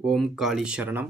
ஓம் காளி சரணம்.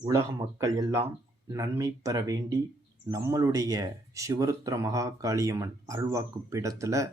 உலக மக்கள் எல்லாம் நன்மை பெற வேண்டி நம்மளுடைய சிவருத்ர மகா காளியம்மன் அருள்வாக்கு பீடத்தில்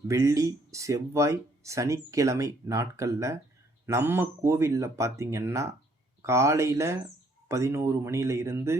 வெள்ளி செவ்வாய் சனிக்கிழமை நாட்களில் நம்ம கோவிலில் பார்த்திங்கன்னா காலையில் பதினோரு மணியில் இருந்து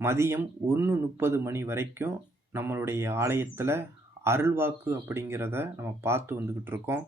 மதியம் ஒன்று முப்பது மணி வரைக்கும் நம்மளுடைய ஆலயத்தில் அருள்வாக்கு அப்படிங்கிறத நம்ம பார்த்து வந்துக்கிட்டு இருக்கோம்.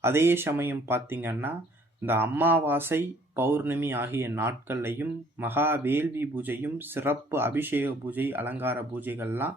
அதே சமயம் பார்த்திங்கன்னா இந்த அமாவாசை பௌர்ணமி ஆகிய நாட்கள்லையும் மகா வேள்வி பூஜையும் சிறப்பு அபிஷேக பூஜை அலங்கார பூஜைகள்லாம்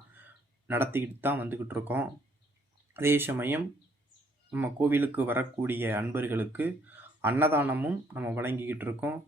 நடத்திக்கிட்டு தான் வந்துக்கிட்டு இருக்கோம் அதே சமயம் நம்ம கோவிலுக்கு வரக்கூடிய அன்பர்களுக்கு அன்னதானமும் நம்ம வழங்கிக்கிட்டு இருக்கோம்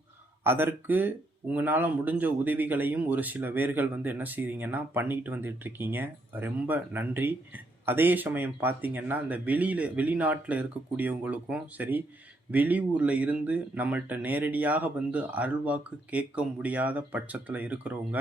அதற்கு உங்களால் முடிஞ்ச உதவிகளையும் ஒரு சில பேர்கள் வந்து என்ன செய்கிறீங்கன்னா பண்ணிக்கிட்டு வந்துட்டுருக்கீங்க ரொம்ப நன்றி. அதே சமயம் பார்த்திங்கன்னா இந்த வெளியில் வெளிநாட்டில் இருக்கக்கூடியவங்களுக்கும் சரி வெளியூரில் இருந்து நம்மள்கிட்ட நேரடியாக வந்து அருள்வாக்கு கேட்க முடியாத பட்சத்தில் இருக்கிறவங்க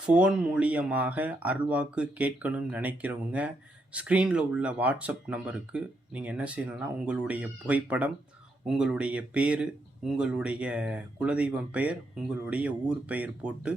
ஃபோன் மூலியமாக அருள்வாக்கு கேட்கணும்னு நினைக்கிறவங்க ஸ்க்ரீனில் உள்ள வாட்ஸ்அப் நம்பருக்கு நீங்கள் என்ன செய்யணும்னா உங்களுடைய புகைப்படம் உங்களுடைய பேர் உங்களுடைய குலதெய்வம் பெயர் உங்களுடைய ஊர் பெயர் போட்டு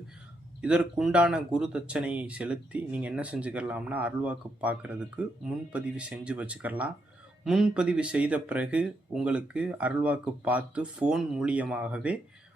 இதற்குண்டான குரு தட்சணையை செலுத்தி நீங்கள் என்ன செஞ்சுக்கலாம்னா அருள்வாக்கு பார்க்குறதுக்கு முன்பதிவு செஞ்சு வச்சுக்கலாம் முன்பதிவு செய்த பிறகு உங்களுக்கு அருள்வாக்கு பார்த்து ஃபோன் மூலியமாகவே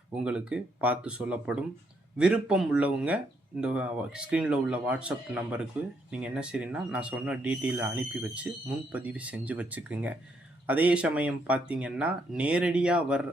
உங்களுக்கு பார்த்து சொல்லப்படும். விருப்பம் உள்ளவங்க இந்த ஸ்க்ரீனில் உள்ள வாட்ஸ்அப் நம்பருக்கு நீங்கள் என்ன செய்றீங்கன்னா நான் சொன்ன டீட்டெயிலை அனுப்பி வச்சு முன்பதிவு செஞ்சு வச்சுக்குங்க. அதே சமயம் பார்த்தீங்கன்னா நேரடியாக வர்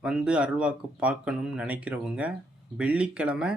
வந்து அருள்வாக்கு பார்க்கணும்னு நினைக்கிறவங்க வெள்ளிக்கிழமை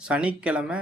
சனிக்கிழமை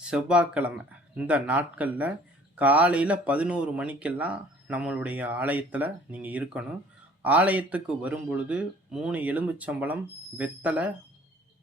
செவ்வாய்க்கிழமை இந்த நாட்களில் காலையில் பதினோரு மணிக்கெல்லாம் நம்மளுடைய ஆலயத்தில் நீங்கள் இருக்கணும். ஆலயத்துக்கு வரும்பொழுது மூணு எலும்புச்சம்பளம் வெத்தலை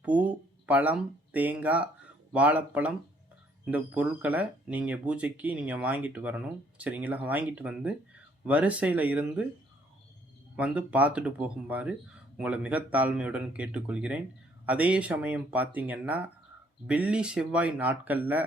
பூ பழம் தேங்காய் வாழைப்பழம் இந்த பொருட்களை நீங்கள் பூஜைக்கு நீங்கள் வாங்கிட்டு வரணும். சரிங்களா? வாங்கிட்டு வந்து வரிசையில் இருந்து வந்து பார்த்துட்டு போகும்பாறு உங்களை மிக தாழ்மையுடன் கேட்டுக்கொள்கிறேன். அதே சமயம் பார்த்திங்கன்னா வெள்ளி செவ்வாய் நாட்களில்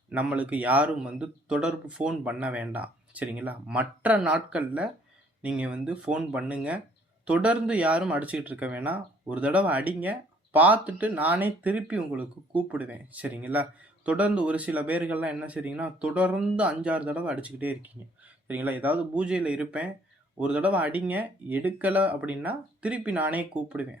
நம்மளுக்கு யாரும் வந்து தொடர்பு ஃபோன் பண்ண வேண்டாம். சரிங்களா? மற்ற நாட்களில் நீங்கள் வந்து ஃபோன் பண்ணுங்கள் தொடர்ந்து யாரும் அடிச்சுக்கிட்டு இருக்க வேணாம் ஒரு தடவை அடிங்க. பார்த்துட்டு நானே திருப்பி உங்களுக்கு கூப்பிடுவேன். சரிங்களா? தொடர்ந்து ஒரு சில பேர்கள்லாம் என்ன செய்றீங்கன்னா தொடர்ந்து அஞ்சாறு தடவை அடிச்சுக்கிட்டே இருக்கீங்க. சரிங்களா? ஏதாவது பூஜையில் இருப்பேன். ஒரு தடவை அடிங்க. எடுக்கலை அப்படின்னா திருப்பி நானே கூப்பிடுவேன்.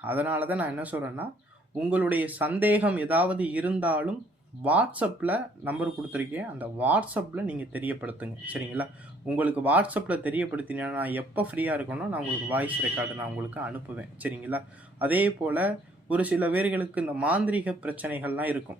அதனால தான் நான் என்ன சொல்கிறேன்னா உங்களுடைய சந்தேகம் ஏதாவது இருந்தாலும் வாட்ஸ்அப்பில் நம்பர் கொடுத்துருக்கேன். அந்த வாட்ஸ்அப்பில் நீங்கள் தெரியப்படுத்துங்க. சரிங்களா? உங்களுக்கு வாட்ஸ்அப்பில் தெரியப்படுத்தினா நான் எப்போ ஃப்ரீயாக இருக்கணும் நான் உங்களுக்கு வாய்ஸ் ரெக்கார்டு நான் உங்களுக்கு அனுப்புவேன். சரிங்களா? அதே போல் ஒரு சில பேர்களுக்கு இந்த மாந்திரிக பிரச்சனைகள்லாம் இருக்கும்.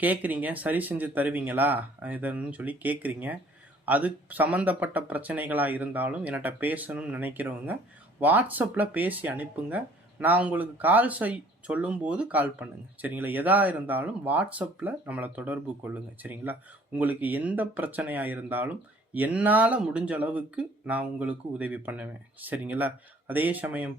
கேட்குறீங்க சரி செஞ்சு தருவீங்களா? இதுன்னு சொல்லி கேட்குறீங்க. அது சம்மந்தப்பட்ட பிரச்சனைகளாக இருந்தாலும் என்கிட்ட பேசணும்னு நினைக்கிறவங்க வாட்ஸ்அப்பில் பேசி அனுப்புங்க. நான் உங்களுக்கு கால் செய் சொல்லும்போது கால் பண்ணுங்கள் சரிங்களா? எதாக இருந்தாலும் வாட்ஸ்அப்பில் நம்மளை தொடர்பு கொள்ளுங்கள் சரிங்களா? உங்களுக்கு எந்த பிரச்சனையாக இருந்தாலும் என்னால் முடிஞ்ச அளவுக்கு நான் உங்களுக்கு உதவி பண்ணுவேன். சரிங்களா? அதே சமயம்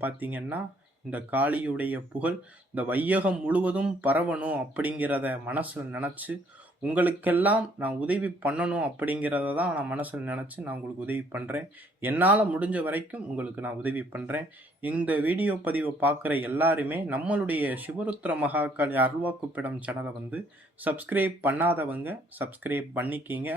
பார்த்தீங்கன்னா இந்த காளியுடைய புகழ் இந்த வையகம் முழுவதும் பரவணும் அப்படிங்கிறத மனசில் நினச்சி உங்களுக்கெல்லாம் நான் உதவி பண்ணணும் அப்படிங்கிறத தான் நான் மனசில் நினச்சி நான் உங்களுக்கு உதவி பண்ணுறேன் என்னால் முடிஞ்ச வரைக்கும் உங்களுக்கு நான் உதவி பண்ணுறேன் இந்த வீடியோ பதிவை பார்க்குற எல்லாருமே நம்மளுடைய சிவருத்ர மகாக்காளி அருள்வாக்குப்பிடம் சேனலை வந்து சப்ஸ்கிரைப் பண்ணாதவங்க சப்ஸ்கிரைப் பண்ணிக்கிங்க.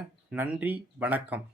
நன்றி வணக்கம்.